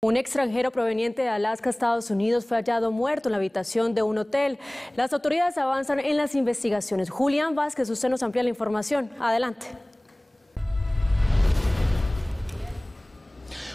Un extranjero proveniente de Alaska, Estados Unidos, fue hallado muerto en la habitación de un hotel. Las autoridades avanzan en las investigaciones. Julián Vázquez, usted nos amplía la información. Adelante.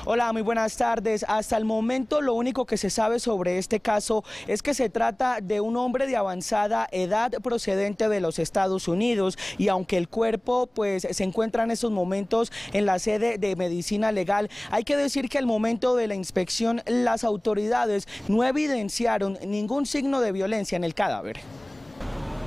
Hola, muy buenas tardes. Hasta el momento lo único que se sabe sobre este caso es que se trata de un hombre de avanzada edad procedente de los Estados Unidos y aunque el cuerpo pues se encuentra en estos momentos en la sede de medicina legal, hay que decir que al momento de la inspección las autoridades no evidenciaron ningún signo de violencia en el cadáver.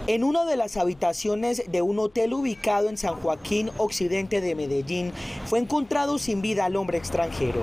En una de las habitaciones de un hotel ubicado en San Joaquín, occidente de Medellín, fue encontrado sin vida al hombre extranjero.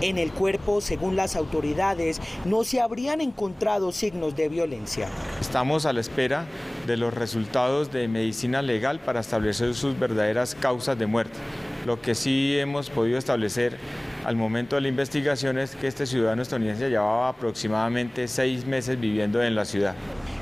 En el cuerpo, según las autoridades, no se habrían encontrado signos de violencia. Estamos a la espera de los resultados de medicina legal para establecer sus verdaderas causas de muerte. Lo que sí hemos podido establecer al momento de la investigación es que este ciudadano estadounidense llevaba aproximadamente seis meses viviendo en la ciudad.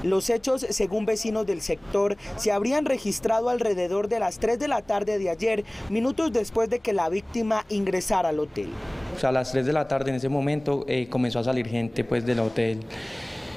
Los hechos, según vecinos del sector, se habrían registrado alrededor de las 3 de la tarde de ayer, minutos después de que la víctima ingresara al hotel. O sea, a las 3 de la tarde en ese momento eh, comenzó a salir gente pues, del hotel.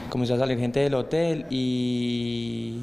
Comenzó a salir gente del hotel y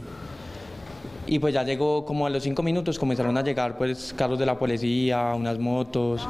y pues ya llegó como a los cinco minutos comenzaron a llegar pues carros de la policía, unas motos.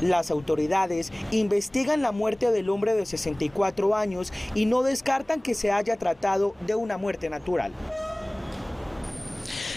Las autoridades investigan la muerte del hombre de 64 años y no descartan que se haya tratado de una muerte natural.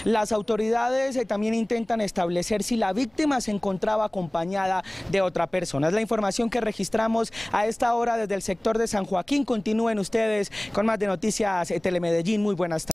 Las autoridades eh, también intentan establecer si la víctima se encontraba acompañada de otra persona. Es la información que registramos a esta hora desde el sector de San Joaquín. Continúen ustedes con más de noticias eh, Telemedellín. Muy buenas tardes.